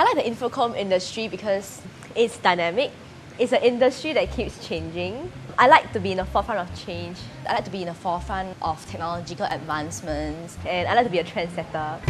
I like the infocomm industry because it's dynamic. It's an industry that keeps changing. I like to be in the forefront of change. I like to be in the forefront of technological advancements. And I like to be a trendsetter.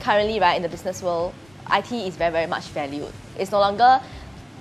currently, right, in the business world, IT is very, very much valued. It's no longer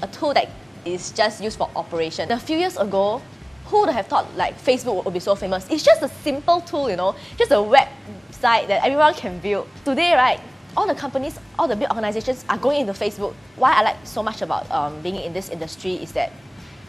a tool that is just used for operation. A few years ago, who would have thought like Facebook would be so famous? It's just a simple tool, you know, just a website that everyone can build. Today, right, all the companies, all the big organizations are going into Facebook. Why I like so much about um, being in this industry is that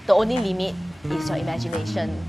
the only limit is your imagination.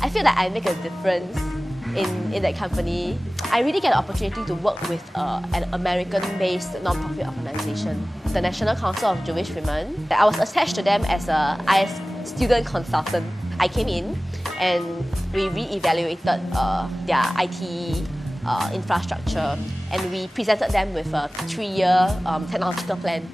I feel that I make a difference in, in that company, I really get the opportunity to work with uh, an American-based non-profit organization, the National Council of Jewish Women. I was attached to them as a IS student consultant. I came in and we re-evaluated uh, their IT uh, infrastructure and we presented them with a three-year um, technological plan.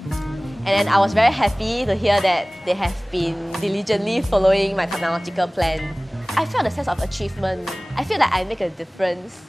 And I was very happy to hear that they have been diligently following my technological plan. I felt a sense of achievement. I feel that I make a difference.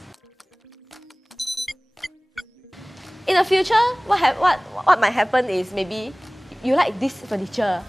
In the future, what, what, what might happen is maybe you like this furniture.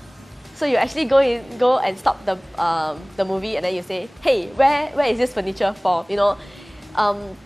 So you actually go in, go and stop the, um, the movie and then you say, hey, where, where is this furniture for? You know, um,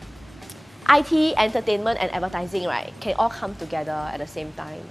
IT, entertainment and advertising, right, can all come together at the same time.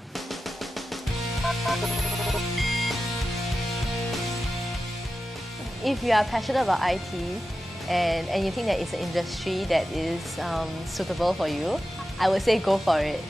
If you are passionate about IT and, and you think that it's an industry that is um, suitable for you, I would say go for it.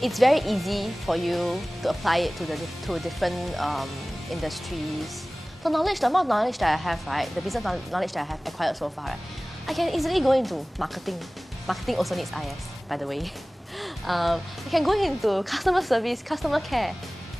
It's very easy for you to apply it to, the, to different um, industries. The knowledge, the amount of knowledge that I have, right, the business knowledge that I have acquired so far, right, I can easily go into marketing. Marketing also needs IS, by the way. um, I can go into customer service, customer care.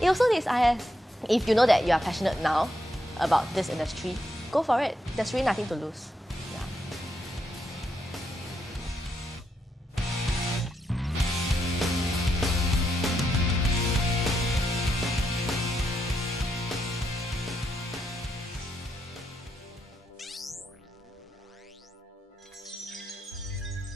It also needs IS. If you know that you are passionate now about this industry, go for it. There's really nothing to lose.